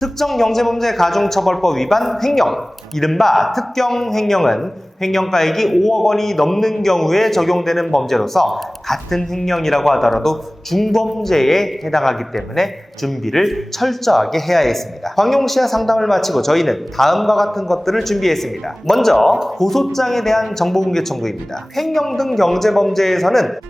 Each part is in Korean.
특정 경제범죄 가중처벌법 위반 횡령, 이른바 특경 횡령은 횡령가액이 5억 원이 넘는 경우에 적용되는 범죄로서 같은 횡령이라고 하더라도 중범죄에 해당하기 때문에 준비를 철저하게 해야 했습니다. 광용 씨와 상담을 마치고 저희는 다음과 같은 것들을 준비했습니다. 먼저 고소장에 대한 정보공개 청구입니다. 횡령 등 경제범죄에서는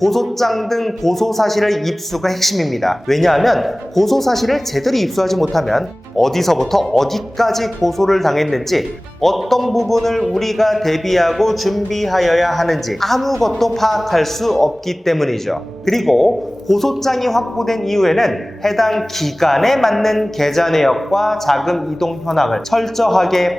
고소장 등 고소 사실을 입수가 핵심입니다. 왜냐하면 고소 사실을 제대로 입수하지 못하면 어디서부터 어디까지 고소를 당했는지 어떤 부분을 우리가 대비하고 준비하여야 하는지 아무것도 파악할 수 없기 때문이죠. 그리고 고소장이 확보된 이후에는 해당 기간에 맞는 계좌 내역과 자금 이동 현황을 철저하게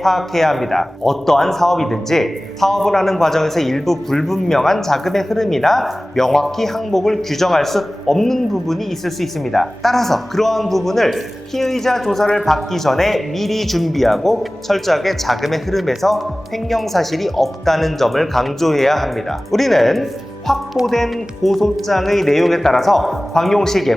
파악해야 합니다. 어떠한 사업이든지 사업을 하는 과정에서 일부 불분명한 자금의 흐름이나 명확히 항목을 규정할 수 없는 부분이 있을 수 있습니다. 따라서 그러한 부분을 피의자 조사를 받기 전에 미리 준비하고 철저하게 자금의 흐름에서 횡령 사실이 없다는 점을 강조해야 합니다. 우리는 확보된 고소장의 내용에 따라서 광용식의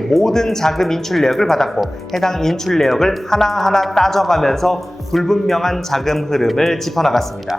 모든 자금 인출 내역을 받았고 해당 인출 내역을 하나하나 따져가면서 불분명한 자금 흐름을 짚어나갔습니다.